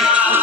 Yeah.